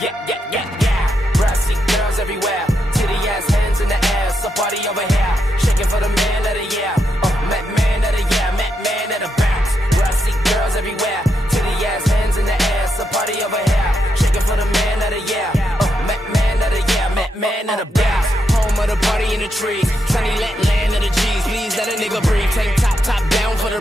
yeah, yeah, yeah, yeah. Brassy girls everywhere, titty ass hands in the air, so party over here. Shaking for the man of the year, uh, oh, Mac man of the year, Mac man of the bounce. Brassy girls everywhere, titty ass hands in the air, so party over here. Shaking for the man of the year, uh, oh, Mac man of the year, Mac man of the bounce. Home of the party in the trees, sunny let land of the G's. Please let a nigga breathe. Tank top, top down for the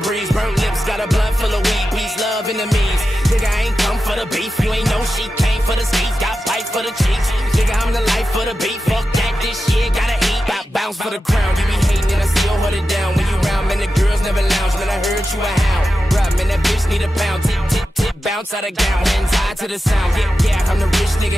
breeze. Burnt lips, got a blunt full of weed. Peace, love, and the means. Nigga, I ain't come for the beef. You ain't know she came for the speech. Got bite for the cheeks. Nigga, I'm the life for the beat. Fuck that, this shit gotta eat. Bop, bounce for the crown. You be hating and I still hold it down. When you round, man, the girls never lounge. Man, I heard you a hound. Right, man, that bitch need a pound. Tip, tip, tip, bounce out of gown. Hands high to the sound. Yeah, yeah, I'm the rich nigga